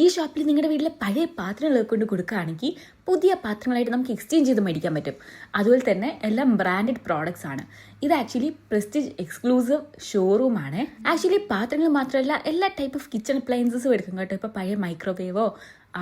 ഈ ഷോപ്പിൽ നിങ്ങളുടെ വീട്ടിലെ പഴയ പാത്രങ്ങളൊക്കെ കൊണ്ട് കൊടുക്കുകയാണെങ്കിൽ പുതിയ പാത്രങ്ങളായിട്ട് നമുക്ക് എക്സ്ചേഞ്ച് ചെയ്ത് മേടിക്കാൻ പറ്റും. അതുപോലെ തന്നെ എല്ലാം ബ്രാൻഡഡ് പ്രോഡക്ട്സ് ആണ്. ഇത് ആക്ച്വലി പ്രസ്റ്റീജ് എക്സ്ക്ലൂസീവ് ഷോറൂം ആണ്. ആക്ച്വലി പാത്രങ്ങൾ മാത്രമല്ല എല്ലാ ടൈപ്പ് ഓഫ് കിച്ചൺ അപ്ലയൻസസും എടുക്കും കേട്ടോ. ഇപ്പോൾ പഴയ മൈക്രോവേവോ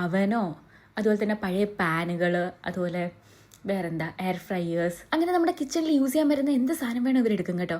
അവനോ അതുപോലെ തന്നെ പഴയ പാനുകൾ അതുപോലെ വേറെന്താ? എയർ ഫ്രയേഴ്സ് അങ്ങനെ നമ്മുടെ കിച്ചണിൽ യൂസ് ചെയ്യാൻ വരുന്ന എന്ത് സാധനം വേണം ഇവർ എടുക്കും കേട്ടോ.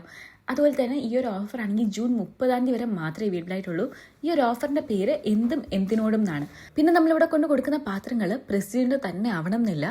അതുപോലെ തന്നെ ഈ ഒരു ഓഫർ ആണെങ്കിൽ ജൂൺ മുപ്പതാം തീയതി വരെ മാത്രമേ അവൈലബിൾ ആയിട്ടുള്ളൂ. ഈ ഒരു ഓഫറിന്റെ പേര് എന്തും എന്തിനോടും എന്നാണ്. പിന്നെ നമ്മളിവിടെ കൊണ്ട് കൊടുക്കുന്ന പാത്രങ്ങൾ പ്രസിഡന്റ് തന്നെ ആവണം എന്നില്ല.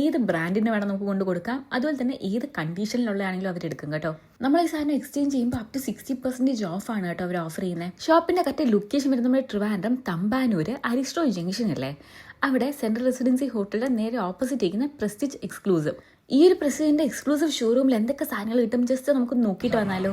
ഏത് ബ്രാൻഡിന് വേണം നമുക്ക് കൊണ്ട് കൊടുക്കാം. അതുപോലെ തന്നെ ഏത് കണ്ടീഷനിലുള്ളതാണെങ്കിലും അവർ എടുക്കും കേട്ടോ. നമ്മൾ ഈ സാധനം എക്സ്ചേഞ്ച് ചെയ്യുമ്പോൾ up to sixty percentage off ആണ് കേട്ടോ അവർ ഓഫർ ചെയ്യുന്നത് ഷോപ്പിന്റെ കറക്റ്റ് ലൊക്കേഷൻ വരുന്നത് നമ്മുടെ ട്രിവാൻഡ്രം തമ്പാനൂര് അരിസ്ട്രോ ജംഗ്ഷൻ അല്ലേ? അവിടെ സെൻട്രൽ റെസിഡൻസി ഹോട്ടലിന്റെ നേരെ ഓപ്പോസിറ്റ് ഇരിക്കുന്ന പ്രസ്റ്റിജ് എക്സ്ക്ലൂസീവ് ഈ ഒരു പ്രസിഡന്റ് എക്സ്ക്ലൂസീവ് ഷോറൂമിൽ എന്തൊക്കെ സാധനങ്ങൾ കിട്ടും? ജസ്റ്റ് നമുക്ക് നോക്കിയിട്ട് വന്നാലോ.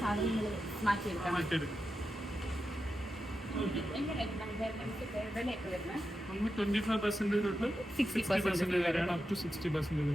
സാധനങ്ങൾ മാറ്റിയെടുക്കാം മാറ്റിയെടുക്കും നമുക്ക് ട്വന്റി ഫൈവ് പെർസെന്റേജ് തൊട്ട് സിക്സ്റ്റി പെർസെന്റേജ് വരെയാണ് up to sixty percentage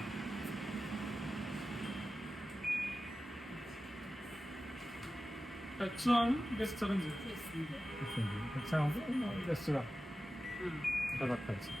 touch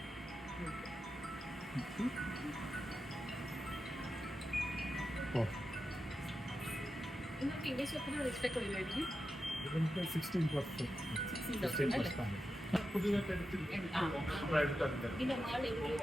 oh ഇതിന്റെ സിക്സ്റ്റീൻ പ്ലസ് സിക്സ്റ്റീൻ പ്ലസ് പുതിയതായിട്ട് എടുത്തിരിക്കും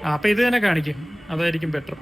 ആ അപ്പൊ ഇത് തന്നെ കാണിക്കും. അതായിരിക്കും ബെറ്റർ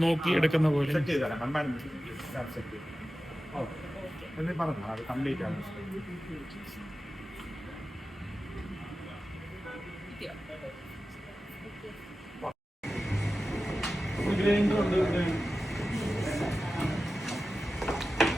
നോക്കി എടുക്കുന്ന പോലെ സെറ്റ് ചെയ്ത് തരാം കമ്പാൻ സെറ്റ് ചെയ്ത് ഓക്കെ എന്ന് പറഞ്ഞു അത് കംപ്ലീറ്റ് ആണ്.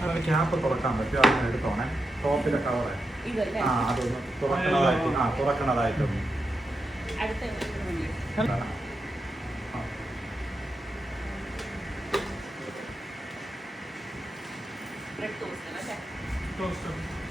അതിന് ക്യാപ്പ് തുറക്കാൻ പറ്റും അതിന് എടുത്തോണേ. ടോപ്പിലെ കവറ് ആ അതൊന്ന് തുറക്കണതായിട്ട് ആ തുറക്കണതായിട്ടൊന്ന് അടുത്ത തരാം. ആ. ബ്രെഡ് ടോസ്റ്റ് അല്ലേ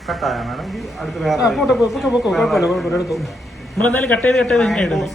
കട്ടായ മാഡം? ഈ അടുത്ത് വേറെ പോട്ടെ പോ- പോട്ടെ പോക്കോ കുഴപ്പമില്ല കുഴപ്പമില്ല എടുത്തോ. നമ്മളെന്തായാലും കട്ട് ചെയ്ത് കട്ട് ചെയ്ത് തന്നെ ഇടുന്നത്.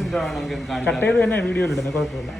കട്ട് ചെയ്ത് തന്നെ വീഡിയോയിൽ ഇടുന്നത് കുഴപ്പമില്ല.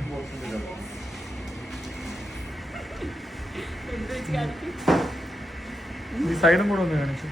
ഈ സൈഡും കൂടെ ഒന്ന് കാണിച്ചു.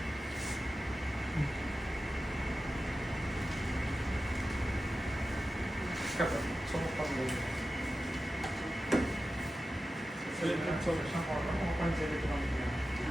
Order ചെയ്തിട്ട് നമുക്ക്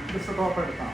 ചെയ്യാം. ടോപ്പ് എടുത്താൽ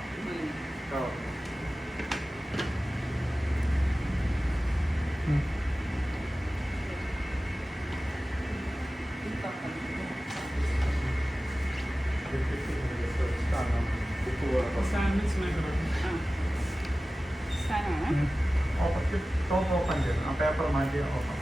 ടോപ്പ് ഓപ്പൺ ചെയ്തു ആ പേപ്പർ മാറ്റി ഓപ്പൺ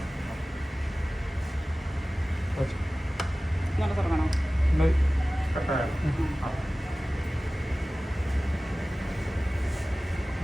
ഇങ്ങോട്ട് തുറക്കണോ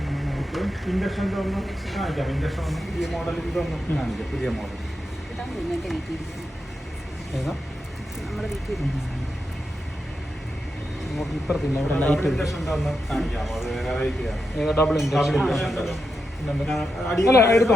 കട്ടായിരുന്നു ഇൻഡക്ഷന്റെ ഒന്ന് കാണിക്കാം ഇൻഡക്ഷൻ ഒന്ന് ഈ മോഡൽ ഇതൊന്നും കാണിക്കാം പുതിയ മോഡൽ ഏതാ ഇങ്ങോട്ട് ഇപ്പുറത്തില്ല ഇവിടെ ലൈറ്റ് ഏതാ ഡബിൾ ഇൻഡക്ഷൻ അല്ല, എടുത്തോ.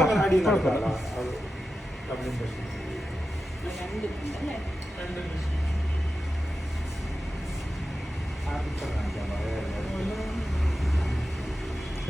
ആ പിക്ചർ കാണിക്കാമോ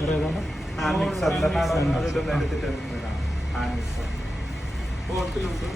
വേറെ ഏതാണ് ബോട്ടിലുണ്ട്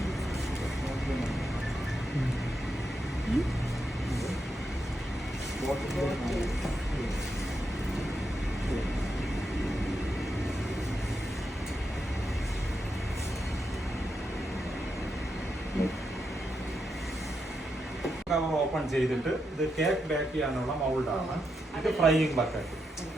കവർ ഓപ്പൺ ചെയ്തിട്ട് ഇത് കേക്ക് ബേക്ക് ചെയ്യാനുള്ള മൗൾഡാണ് ഇത് ഫ്രൈയിങ് ബക്കറ്റ്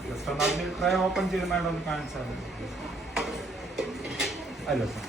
ജസ്റ്റ് ഒന്ന് അതിന് ട്രേ ഓപ്പൺ ചെയ്ത് മേഡം ഒന്ന് കാണിച്ചാൽ മതി. അല്ല സാർ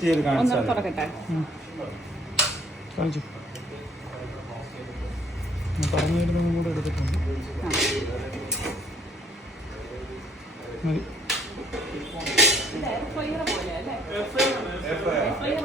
ചെയ്ത് കാണിച്ചാൽ മതി. തുറക്കട്ടെ? കാണിച്ചു. പറഞ്ഞു എഫ് കൂടെ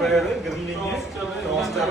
മതി ഗ്രില്ലിങ് ടോസ്റ്റർ.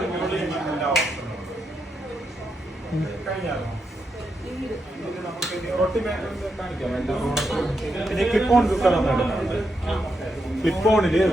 പിന്നെ ക്ലിപ്പ് ഓൺ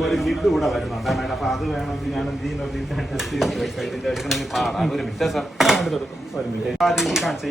ഒരു ലിഡ് കൂടെ വരുന്നുണ്ട്. മേഡം അപ്പൊ അത് വേണമെങ്കിൽ ഞാൻ എന്ത് ചെയ്യുന്ന? ലിഡ് അഡ്ജസ്റ്റ് ചെയ്ത് വെക്കാം. ഇതിന്റെ എടുക്കണമെങ്കിൽ പാടാം. ഒരു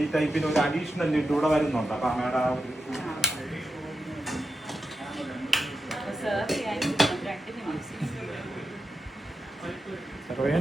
ഈ ടൈപ്പിന് ഒരു അഡീഷണൽ ലിഡ് കൂടെ വരുന്നുണ്ട്. അപ്പൊ മേഡം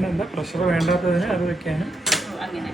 എന്താ? പ്രഷർ വേണ്ടാത്തതിന് അത് വെക്കാനും. അങ്ങനെ.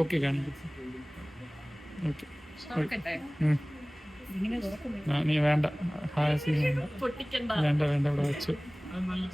ഓക്കെ കാണിക്കും ഓക്കെ. നീ വേണ്ട. വേണ്ട. പൊട്ടിക്കണ്ട. വേണ്ട വേണ്ട ഇവിടെ വെച്ചു. അത് നല്ല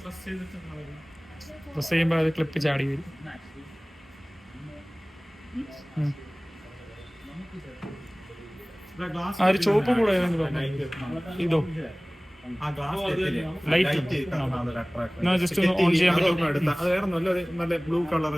പ്രസ് ചെയ്യുമ്പോൾ അത് ക്ലിപ്പ് ചാടി വരും. ആ ഒരു ചുവപ്പ് കൂടെ. ഇതോ. ആ ഗ്ലാസ് Light. ലൈറ്റ് just ഒന്ന് on ചെയ്യാൻ നല്ലൊരു നല്ല ബ്ലൂ കളർ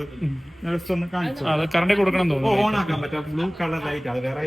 ജസ്റ്റ് ഒന്ന് കാണിച്ചു. അത് കറണ്ട് കൊടുക്കണം തോന്നുന്നു. ഓൺ ആക്കാൻ പറ്റും. ബ്ലൂ കളർ ലൈറ്റ് അത് വേറെ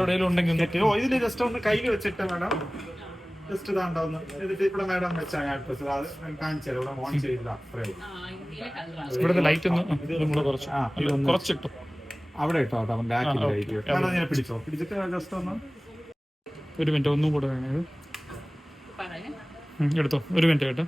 ഇവിടെ ഉണ്ടെങ്കിൽ ഇതിൽ ജസ്റ്റ് ഒന്ന് കയ്യിൽ വെച്ചിട്ട് മേഡം ജസ്റ്റ് ഇതാണ്ടാവുന്നു. എന്നിട്ട് ഇവിടെ മേഡം വെച്ചാൽ അത് കാണിച്ചു തരാം. ഇവിടെ ഓൺ ചെയ്തില്ല. അത്രേ ഇവിടുത്തെ ലൈറ്റ് ഒന്ന് കുറച്ച് ആ, കുറച്ച് ഇട്ടു അവിടെ ഇട്ടോ കേട്ടോ ബാക്കിൽ ലൈറ്റ് ഓക്കേ. ഞാൻ പിടിച്ചോ? പിടിച്ചിട്ട് ജസ്റ്റ് ഒന്ന് ഒരു മിനിറ്റ് ഒന്നും കൂടെ വേണേ എടുത്തോ. ഒരു മിനിറ്റ് കേട്ടോ.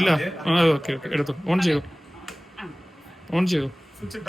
ഇല്ല. ആ ഓക്കെ ഓക്കെ എടുത്തോ. ഓൺ ചെയ്തു. ഓൺ ചെയ്തു. ഇവിടെ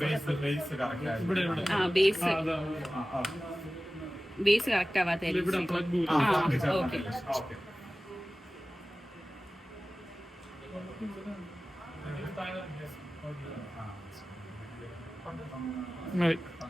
ബേസ് ആ ബേസ് ബേസ് കറക്റ്റ് ആവാത്ത okay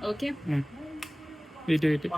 okay. Wait wait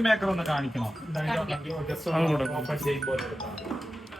maker ഒന്ന് കാണിക്കണോ.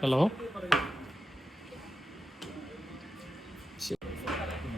ഹലോ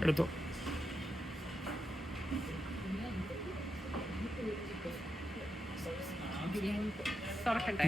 എടുത്തോ. തുറക്കട്ടെ.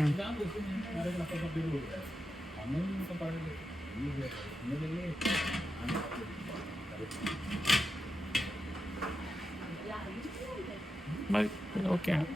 മതി. ഓക്കെയാണ്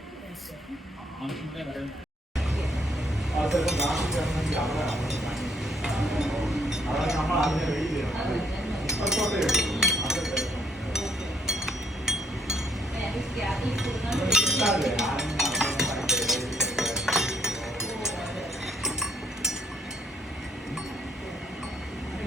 അതാണ് നമ്മൾ ആദ്യം വെയിറ്റ്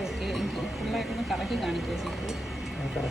ഓക്കെ എനിക്ക് ഫുള്ളായിട്ടൊന്ന് കറക്കി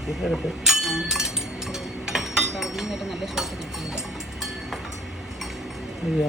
സീക്രട്ട് കറങ്ങി നല്ല ഷോട്ട് കിട്ടിയില്ല മേടിക്കാൻ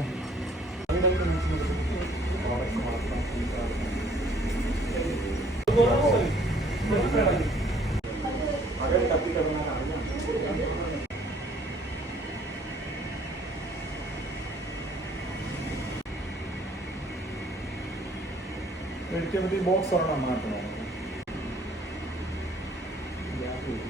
പറ്റിയ ബോക്സ് ഒരെണ്ണം മാറ്റണം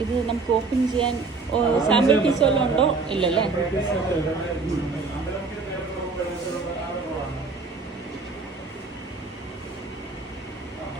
ഇത് നമുക്ക് ഓപ്പൺ ചെയ്യാൻ സാമ്പിൾ പീസ് വല്ലതും ഉണ്ടോ? ഇല്ലല്ലേ?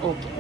ഓക്കെ.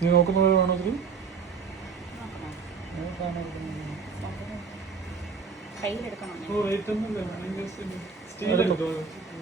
നീ നോക്കുന്നത് വേണോ ഇതിൽ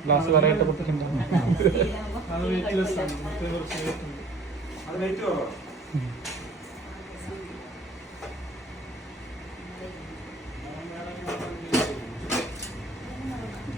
ഗ്ലാസ് വരായിട്ട് പൊട്ടിക്കണ്ട? അത് വെയിറ്റ്ലെസ് ആണ്. മറ്റേ കുറച്ച് ഉണ്ട്. അത് വെയിറ്റ് കുറവാണ്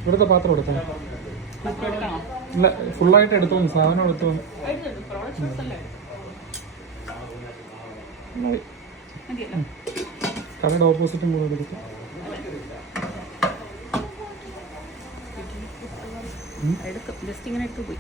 ഇവിടുത്തെ പാത്രം എടുത്തോ? എടുക്കണോ ഇല്ല ഫുള്ളായിട്ട് എടുത്തോ? സാധനം എടുത്തോ? കടയുടെ ഓപ്പോസിറ്റും കൂടെ എടുക്കും. എടുക്കും ജസ്റ്റ് ഇങ്ങനെ ഇട്ട് പോയി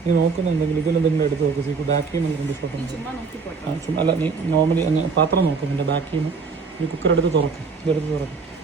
നീ നോക്കുന്നുണ്ടെങ്കിൽ എന്തെങ്കിലും ഇതിലെന്തെങ്കിലും എടുത്ത് നോക്കും സീക്ക് ബാക്കിൽ നിന്ന് രണ്ട് ഫോട്ടോ അല്ല നീ നോർമലി അങ്ങനെ പാത്രം നോക്കും നിന്റെ ബാക്കിൽ നിന്ന് ഈ കുക്കർ എടുത്ത് തുറക്ക് ഇതെടുത്ത് തുറക്ക്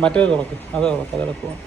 മറ്റേത് തുറക്ക് അത് തുറക്ക് അത് എളുപ്പമാണ്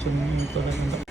ചെന്ന് തുടങ്ങണ്ട